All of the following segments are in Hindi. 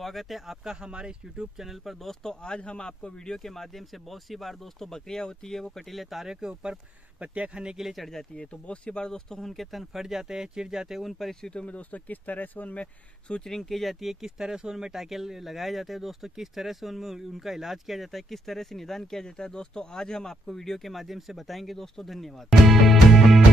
स्वागत है आपका हमारे इस यूट्यूब चैनल पर। दोस्तों, आज हम आपको वीडियो के माध्यम से बहुत सी बार दोस्तों बकरियाँ होती है, वो कटीले तारे के ऊपर पत्तियाँ खाने के लिए चढ़ जाती है। तो बहुत सी बार दोस्तों उनके तन फट जाते हैं चिर जाते हैं। उन परिस्थितियों में दोस्तों किस तरह से उनमें सूचरिंग की जाती है, किस तरह से उनमें टाके लगाए जाते हैं दोस्तों, किस तरह से उनमें उनका इलाज किया जाता है, किस तरह से निदान किया जाता है। दोस्तों, आज हम आपको वीडियो के माध्यम से बताएँगे। दोस्तों, धन्यवाद।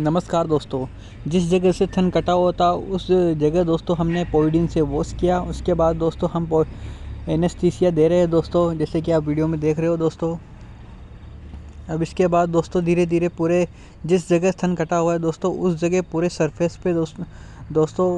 नमस्कार दोस्तों, जिस जगह से थन कटा हुआ था, उस जगह दोस्तों हमने पोइडिन से वॉश किया। उसके बाद दोस्तों हम एनेस्थीसिया दे रहे हैं दोस्तों, जैसे कि आप वीडियो में देख रहे हो दोस्तों। अब इसके बाद दोस्तों धीरे धीरे पूरे जिस जगह थन कटा हुआ है दोस्तों, उस जगह पूरे सरफेस पे दोस्तों दोस्तों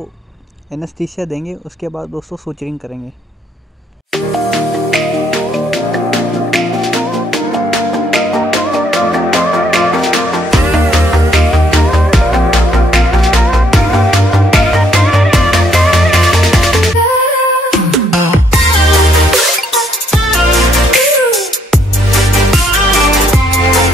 एनेस्थीसिया देंगे। उसके बाद दोस्तों सूचरिंग करेंगे।